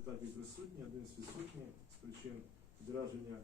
депутатів присутні, один з відсутній з причин відраження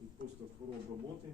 відпусток хвороб роботи.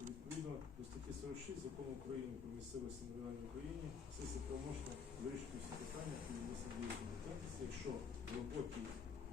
Відповідно до статті 46 закону України про місцеве самоврядування в Україні сесія правомочна вирішити всі питання і до компетентності, якщо в роботі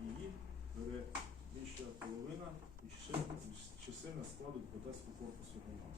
її бере більша половина і чисельна- складу депутатського корпусу громади.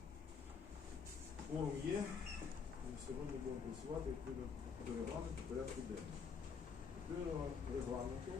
Форум є. Ми сьогодні будемо працювати відповідно до регламенту порядку денного. Відповідно регламенту,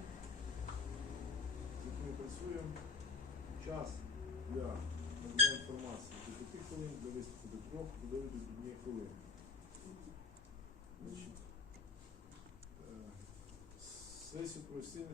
з яким ми працюємо, час для надання інформації до 5 хвилин, для виступу до 3, до довіду до 1 хвилини. Е, сесію провести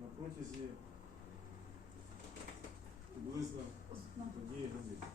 на протязі приблизно однієї години.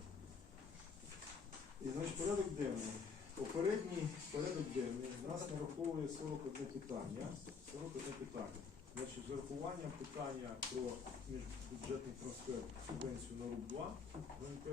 І значить порядок денний. Попередній порядок денний нас нараховує 41 питання. 41 питання. Значить, з урахуванням питання про міжбюджетний трансфер субвенцію на РУБ 2 ВНП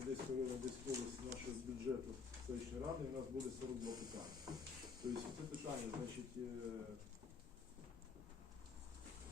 Одеської області нашого бюджету селищної ради у нас буде 42 питання. Тобто це питання, значить, е,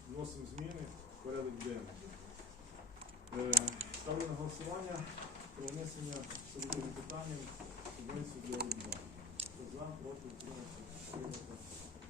вносимо зміни в порядок денний. Е, Ставлю на голосування про внесення другим питанням ОДБА. Хто за, проти, утримався, прийнято.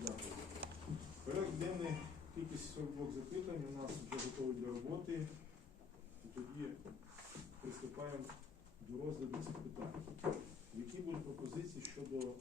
Дякую. Порядок денний, кількість 42 запитань у нас вже готовий для роботи. І тоді приступаємо до розгляду цих питань. Які будуть пропозиції щодо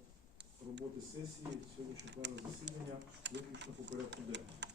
роботи сесії сьогоднішнього плану засідання виключно по порядку денному?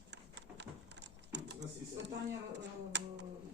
Є Питання е,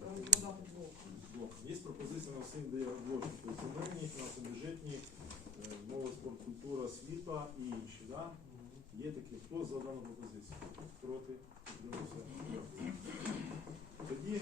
розглядати блок. Є пропозиція на всім де блоки, тобто земельні, фінансово-бюджетні, е, мова, спорт, культура, освіта і інші. Да? Є такі. Хто за дану пропозицію? Проти? Утримався? Тоді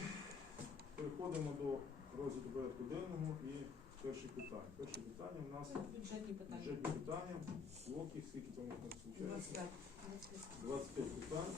переходимо до розгляду порядку денного і перше питання. Перше питання у нас Бюджетні питання. бюджетні питання, блоки, скільки там у нас виходить? 25. 25 питань,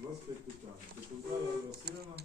25 питань. Доповідає Анна Васильівна,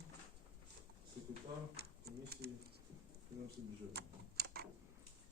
секретар комісії фінансового бюджету.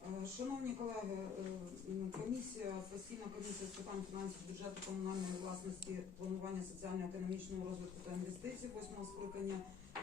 Е, Шановні колеги, е, комісія, постійна комісія з питань фінансів, бюджету, комунальної власності, планування соціально-економічного розвитку та інвестицій восьмого скликання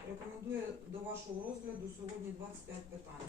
рекомендує до вашого розгляду сьогодні 25 питань.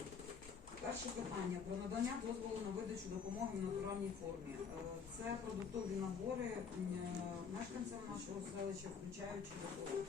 Перше питання про надання дозволу на видачу допомоги в натуральній формі. Е, Це продуктові набори е, мешканцям нашого селища, включаючи додому.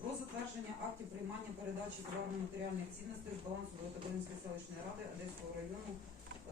Про затвердження актів приймання передачі товарно-матеріальних цінностей з балансу Великодолинської селищної ради Одеського району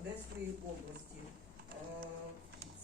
Одеської області. Е,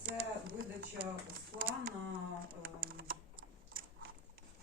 Це видача скла на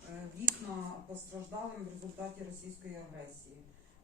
ем, вікна постраждалим в результаті російської агресії.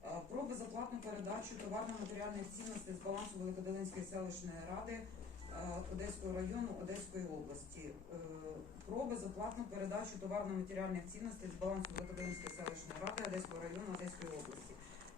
Е, Про безоплатну передачу товарно-матеріальних цінностей з балансу Великодолинської селищної ради е, Одеського району Одеської області. Е, Про безоплатну передачу товарно-матеріальних цінностей з балансу Великодолинської селищної ради Одеського району Одеської області.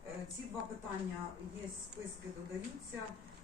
Е, Ці два питання є, списки додаються.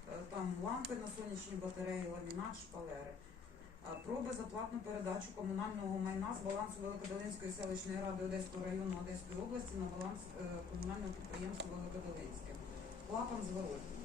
Е, Там лампи на сонячні батареї, ламінат, шпалери. Е, Про безоплатну передачу комунального майна з балансу Великодолинської селищної ради Одеського району Одеської області на баланс е, комунального підприємства Великодолинське. Клапан зворотній.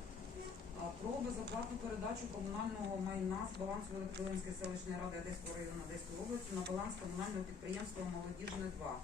Е, Про безоплатну передачу комунального майна з балансу Великодолинської селищної ради Одеського району Одеської області на баланс комунального підприємства Молодіжне 2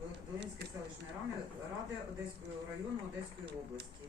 Великодолинської селищної ради, Одеського району Одеської області.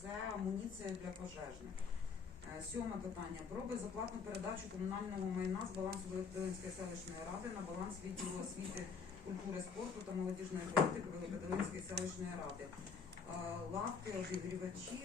Це амуніція для пожежних. Е, Сьоме питання про безоплатну передачу комунального майна з балансу Великодолинської селищної ради на баланс відділу освіти, культури, спорту та молодіжної політики Великодолинської селищної ради. Е, Лавки, обігрівачі,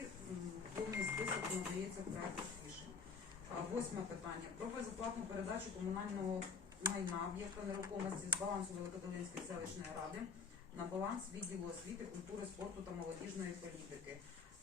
повний список надається в проекту рішень. Е, Восьме питання про безоплатну передачу комунального майна об'єкта нерухомості з балансу Великодолинської селищної ради на баланс відділу освіти, культури, спорту та молодіжної політики.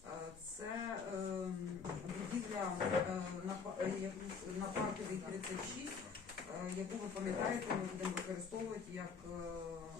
Е, Це ем, будівля е, на, е, на парковій 36, е, яку ви пам'ятаєте, ми будемо використовувати як е,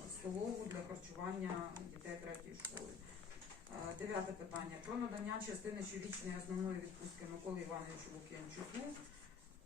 столову для харчування дітей третьої школи. Е, Дев'яте питання про надання частини щорічної основної відпустки Миколи Івановичу Лук'янчуку.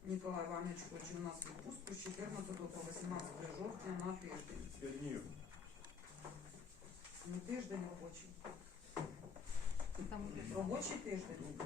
Ніколай Іванович хоче у нас відпустку з 14 по 18 жовтня на тиждень. Не тиждень робочий. Робочий тиждень.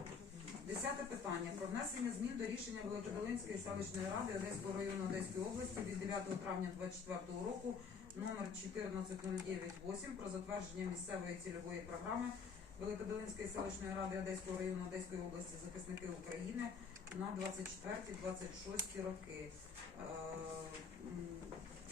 Десяте питання про внесення змін до рішення Великодолинської селищної ради Одеського району Одеської області від 9 травня 2024 року номер 140908 про затвердження місцевої цільової програми Великодолинської селищної ради Одеського району Одеської області захисники України на 24-26 роки. Е,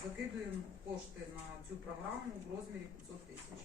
Закидуємо кошти на цю програму в розмірі 500 тисяч.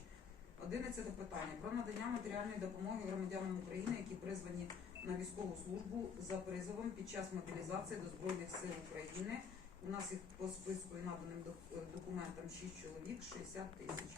Одинадцяте питання про надання матеріальної допомоги громадянам України, які призвані на військову службу за призовом під час мобілізації до Збройних сил України. У нас їх по списку і наданим док- документам 6 чоловік, 60 тисяч.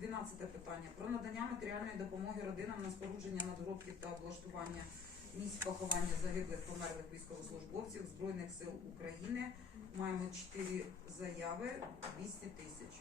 Дванадцяте питання про надання матеріальної допомоги родинам на спорудження надгробків та облаштування місць поховання загиблих померлих військовослужбовців Збройних сил України. Маємо 4 заяви, 200 тисяч.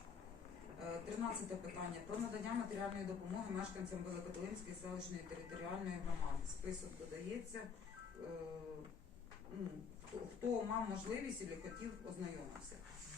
Е, Тринадцяте питання про надання матеріальної допомоги мешканцям Великодолинської селищної територіальної громади. Список додається. Е, ну, хто, мав можливість і хотів ознайомився.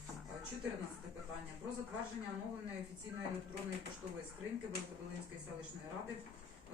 Е, Чотирнадцяте питання про затвердження оновленої офіційної електронної поштової скриньки Великодолинської селищної ради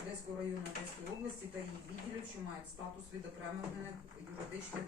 Одеського району Одеської області та її відділів, що мають статус відокремлених юридичних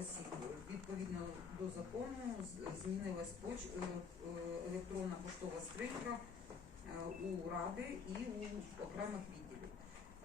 осіб. Відповідно до закону змінилась поч... е, е, електронна поштова скринька е, у ради і у окремих відділів.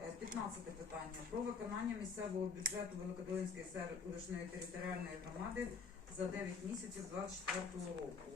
Е, 15 питання про виконання місцевого бюджету Великодолинської селищної територіальної громади за 9 місяців 24 року.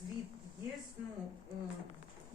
Звіт є, ну, е,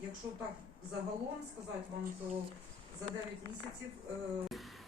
якщо так загалом сказати вам, то за 9 місяців, е,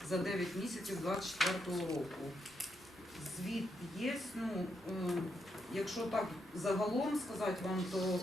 за 9 місяців 24 року. Звіт є, ну, е, якщо так загалом сказати вам, то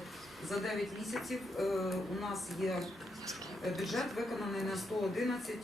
за 9 місяців е, у нас є бюджет виконаний на 111,87%.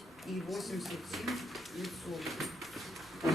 Е,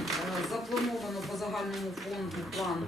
Заплановано по загальному фонду план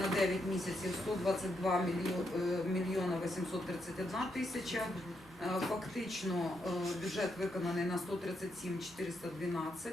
на 9 місяців 122 е, мільйона 831 тисяча. Фактично бюджет виконаний на 137 412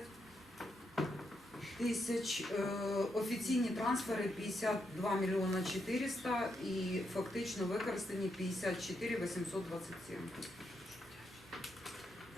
тисяч. Е, Офіційні трансфери 52 мільйона 400 і фактично використані 54 827.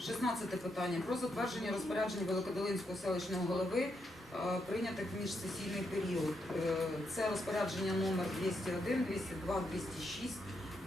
16 питання про затвердження розпорядження Великодолинського селищного голови е, прийнятих в міжсесійний період. Е, Це розпорядження номер 201, 202, 206,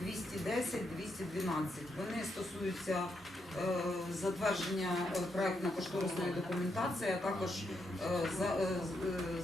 210, 212. Вони стосуються затвердження е, проектно-кошторисної документації, а також е, е, е,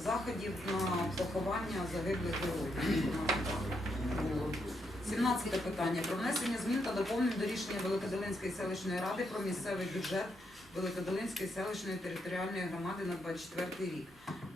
заходів на поховання загиблих героїв. Було. 17 питання про внесення змін та доповнень до рішення Великодолинської селищної ради про місцевий бюджет Великодолинської селищної територіальної громади на 24 рік.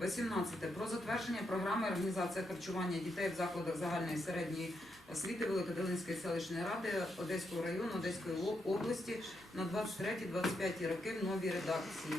18 про затвердження програми організації харчування дітей в закладах загальної середньої освіти Великодолинської селищної ради Одеського району Одеської області на 23-25 роки в новій редакції.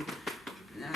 Е,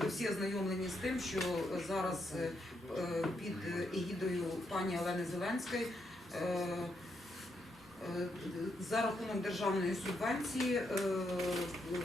Ви всі ознайомлені з тим, що зараз е, е, під егідою пані Олени Зеленської е, е, за рахунок державної субвенції е,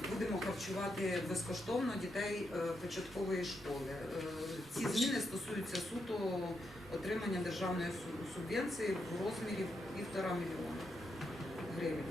будемо харчувати безкоштовно дітей е, початкової школи. Е, Ці зміни стосуються суто отримання державної субвенції в розмірі півтора мільйона гривень.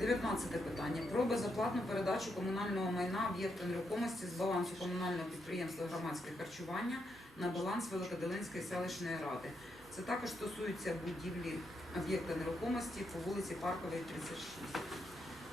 19 питання про безоплатну передачу комунального майна об'єкту нерухомості з балансу комунального підприємства громадське харчування на баланс Великодолинської селищної ради. Це також стосується будівлі об'єкта нерухомості по вулиці Парковій, 36.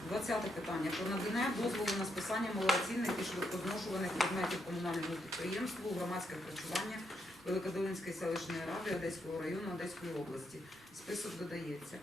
20 питання про надання дозволу на списання малооцінних і швидкозношуваних предметів комунальному підприємству громадське харчування Великодолинської селищної ради Одеського району Одеської області. Список додається.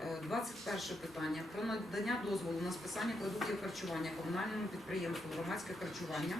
Е, 21 питання про надання дозволу на списання продуктів харчування комунальному підприємству громадське харчування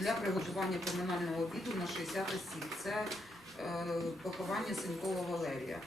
для приготування комунального обіду на 60 осіб. Це е, поховання Сенькова Валерія.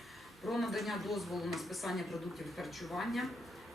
Про надання дозволу на списання продуктів харчування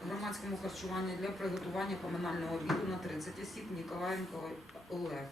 громадському харчуванню для приготування комунального обіду на 30 осіб Ніколаєнко Олег.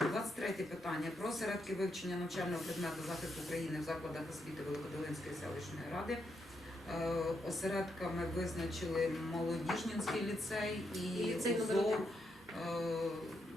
23 питання про осередки вивчення навчального предмету захисту України в закладах освіти Великодолинської селищної ради. Е, Осередками визначили Молодіжнінський ліцей і Ліцей УЗО, е,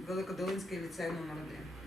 Великодолинський ліцей номер 1.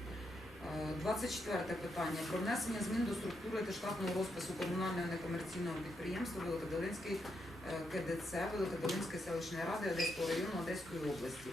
Е, 24 питання про внесення змін до структури та штатного розпису комунального некомерційного підприємства Великодолинський е, КДЦ Великодолинської селищної ради Одеського району Одеської області.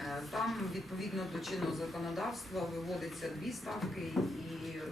Е, Там відповідно до чинного законодавства виводиться дві ставки і е,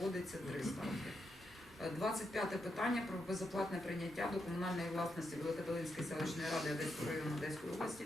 вводиться три ставки. Е, 25 питання про безоплатне прийняття до комунальної власності Великодолинської селищної ради Одеського району Одеської області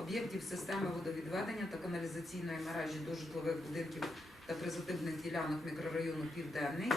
об'єктів системи водовідведення та каналізаційної мережі до житлових будинків та призативних ділянок мікрорайону Південний,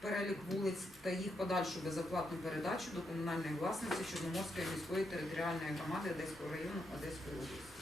перелік вулиць та їх подальшу безоплатну передачу до комунальної власності Чорноморської міської територіальної громади Одеського району Одеської області.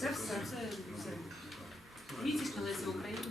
Це все. Це все. Вітічка Леся Українки.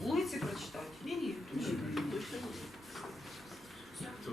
Вулиці прочитати? Ні, ні, точно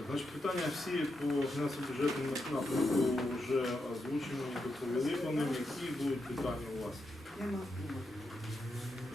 Значить, питання всі по фінансово бюджетному напрямку вже озвучені, доповіли по ним. Які будуть питання у вас? Нема.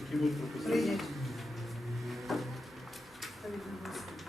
Які будуть пропозиції?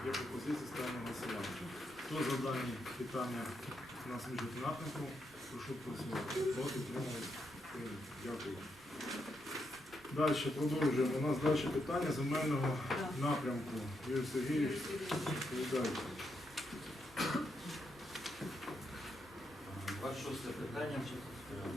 Є пропозиції ставимо на голосування. Хто за дані питання фінансово бюджетного напрямку, прошу голосувати. Проти утримались? Прийнято. Дякую. Далі продовжуємо. У нас далі питання земельного напрямку. Юрій Сергійович, відповідайте. 26 питання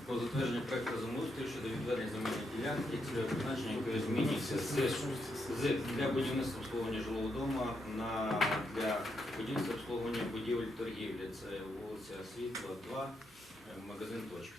про затвердження проекту землеустрою щодо відведення земельної ділянки, призначення якої змінюється з, з для будівництва обслуговування жилого дому на для будівництва обслуговування будівель торгівлі. Це вулиця Світла, 2, е, магазин Точка.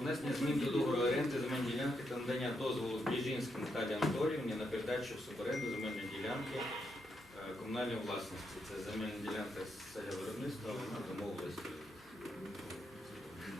Внесення змін до договору оренди земельної ділянки та надання дозволу Бліжинській Наталії Анатоліївні на передачу в суборенду земельної ділянки е, комунальної власності. Це земельна ділянка селя виробництва, вона домовилась е,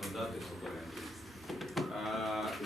надати в суборенду.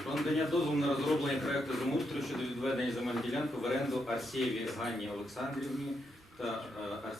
Про надання дозволу на розроблення проекту землеустрою щодо відведення земельної ділянки в оренду Арсєві Ганні Олександрівні та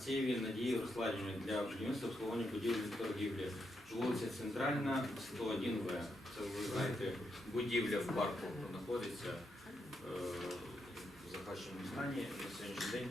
е, Надії Русланівні для будівництва обслуговування будівлі торгівлі. Вулиця Центральна, 101В. Це ви знаєте, будівля в парку знаходиться е, в захащеному стані на сьогоднішній день.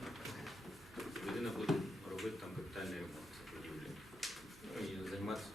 Людина буде робити там капітальний ремонт будівлі. Ну і займатися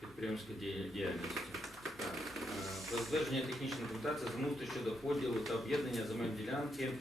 підприємською діяльністю. Е, Про затвердження технічної документації замовити щодо поділу та об'єднання земель ділянки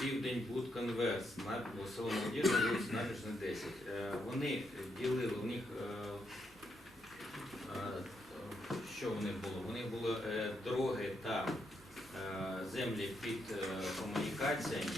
Південь Будконверс на село Молодіжне, вулиця Набережна 10. Е, Вони ділили, у них е, е, що в них було? У них були дороги та землі під комунікаціями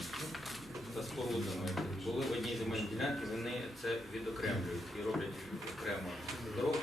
та спорудами. Були в одній земельній ділянці, вони це відокремлюють і роблять окремо дорогу,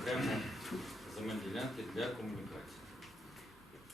окремо земельні ділянки для комунікації.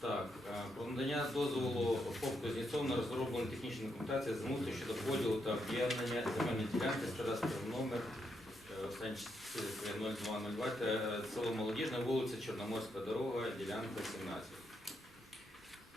Так, е, про надання дозволу ФОП Кузнєцов на розроблення технічної документації замовити щодо поділу та об'єднання земельної ділянки з кадастровим номер е, 0202, та, е, село Молодіжне, вулиця Чорноморська дорога, ділянка 17.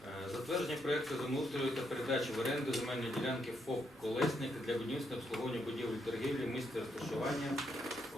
Е, Затвердження проекту землеустрою та передачі в оренду земельної ділянки ФОП Колесник для будівництва обслуговування будівель торгівлі, місце розташування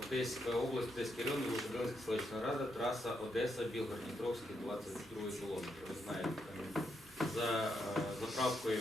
Одеська область, Одеський район, Володимирська селищна рада, траса Одеса, Білгородністровський, 22 кілометр. Ви знаєте, там за е, заправкою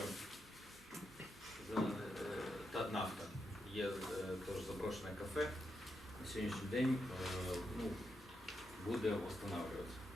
за, е, Татнафта є теж заброшене кафе. На сьогоднішній день ну, буде встановлюватися.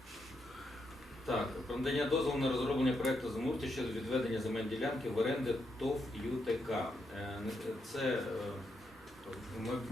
Так, про надання дозволу на розроблення проекту замовки щодо відведення земель ділянки в оренди ТОВ ЮТК. Е, Це е,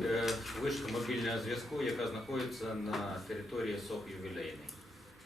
е, вишка мобільного зв'язку, яка знаходиться на території СОП ювілейний.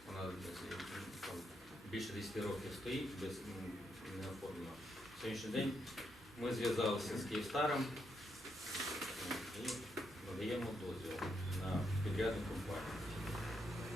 Вона більше 10 років стоїть, без не оформлена. Сьогоднішній день ми зв'язалися з Київстаром і надаємо дозвіл на підрядну компанію.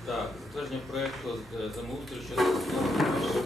Так, затвердження проекту е, замовлення щодо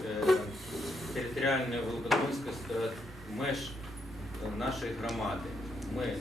е, територіальної ст- меж е, нашої громади. Ми е,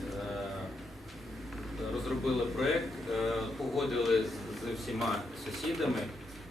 розробили проект, е, погодили з, всіма сусідами,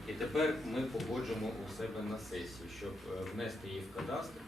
і тепер ми погоджуємо у себе на сесії, щоб внести її в кадастр.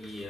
І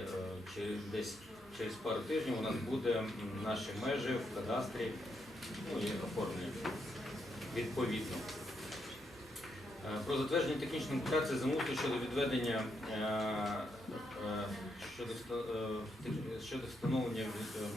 через десь через пару тижнів у нас буде наші межі в кадастрі ну, оформлені відповідно. Е, Про затвердження технічної документації замовлення щодо відведення е, е, щодо, встановлення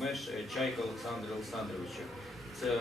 меж Чайка Олександра Олександровича. Це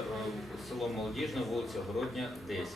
село Молодіжне, вулиця Городня, 10.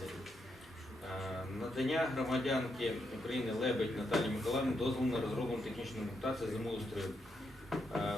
Е, Надання громадянки України Лебедь Наталії Миколаївні дозволу на розроблення технічної документації землеустрою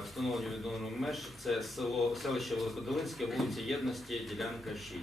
встановлення відновлених меж. Це село, селище Великодолинське, вулиця Єдності, ділянка 6.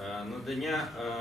Е, Надання е,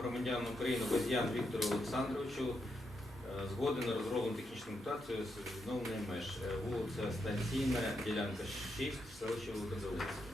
громадян України Базян Віктору Олександровичу е, згоди на розроблену технічну документацію з відновлення меж. Вулиця Станційна, ділянка 6, селище Великодолинське.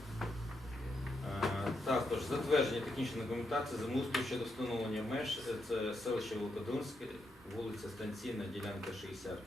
Також затвердження технічної документації землеустрою щодо встановлення меж. Це селище Великодолинське, вулиця Станційна, ділянка 60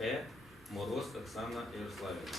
Е, Мороз Оксана Ярославівна.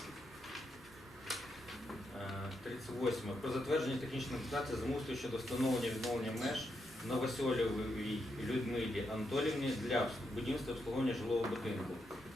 Е, 38. Про затвердження технічної документації землеустрою щодо встановлення відновлення меж Новосьольовій Людмилі Анатолівні для будівництва обслуговування жилого будинку.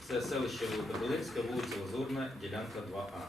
Це селище Великодолинське, вулиця Лазурна, ділянка 2А.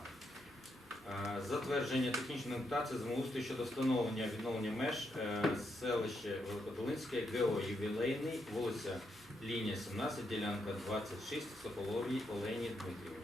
Е, Затвердження технічної документації землеустрою щодо встановлення відновлення меж е, селище Великодолинське, ГЕО Ювілейний, вулиця Лінія 17, ділянка 26, Соколовій Олені Дмитрівні.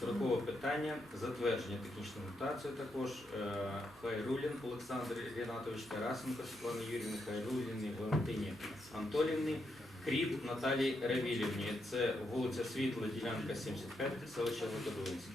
Сорокове питання. Затвердження технічної документації також. Е, Хайрулін Олександр Рінатович Тарасенко, Світлана Юрівна, Хайрулін Валентині Антолівні, Кріп Наталії Равілівні. Це вулиця Світла, ділянка 75, селище Великодолинське.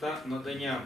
Та надання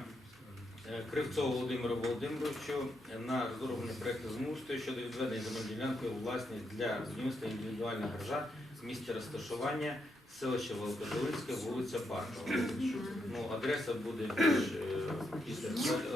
е, Кривцову Володимиру Володимировичу на розроблення проекту змусту щодо відведення земельної ділянки у власність для будівництва індивідуального гаража з місця розташування селище Великодолинське, вулиця Паркова. Ну, адреса буде більш е, після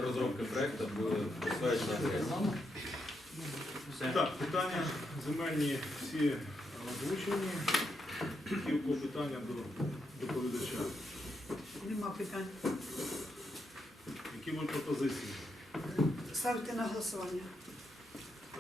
розробки проекту буде присвоїться адреса. Все. Так, питання земельні всі озвучені. Які у кого питання до доповідача? Нема питань. Які будуть пропозиції? Ставте на голосування.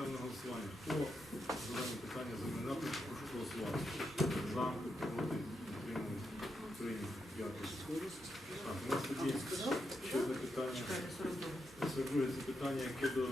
Ставлю на голосування. Хто за дане питання напрямок, прошу голосувати. За, проти, утримались, прийняти. Дякую. Так, у нас тоді ще питання. Чекайте, 42. Це друге це питання, яке до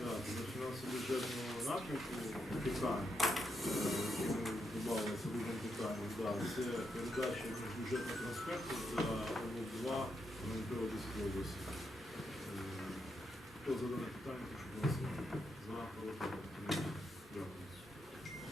да, до фінансово-бюджетного напрямку питань, е, які ми додали другим питанням. Да, це передача міжбюджетного трансферту за ОВО-2 на області. Хто за дане питання, прошу голосувати. За, проти. Дякую.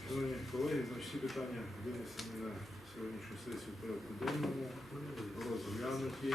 Шановні колеги, значить, всі питання винесені на сьогоднішню сесію порядку денному, розглянуті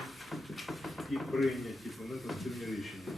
і прийняті позитивні рішення,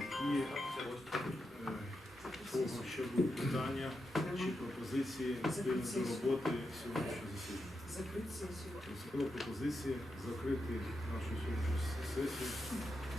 які е, кого ще будуть питання чи пропозиції спільно до роботи сьогоднішнього засідання. Закрити сесію. Поступила пропозиція закрити нашу сьогоднішню сесію,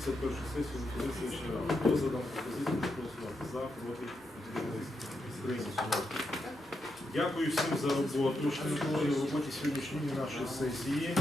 51 сесію Верховної ще раз. Хто за проти, прийнято. Дякую всім за роботу, шановні колеги, в роботі сьогоднішньої нашої сесії.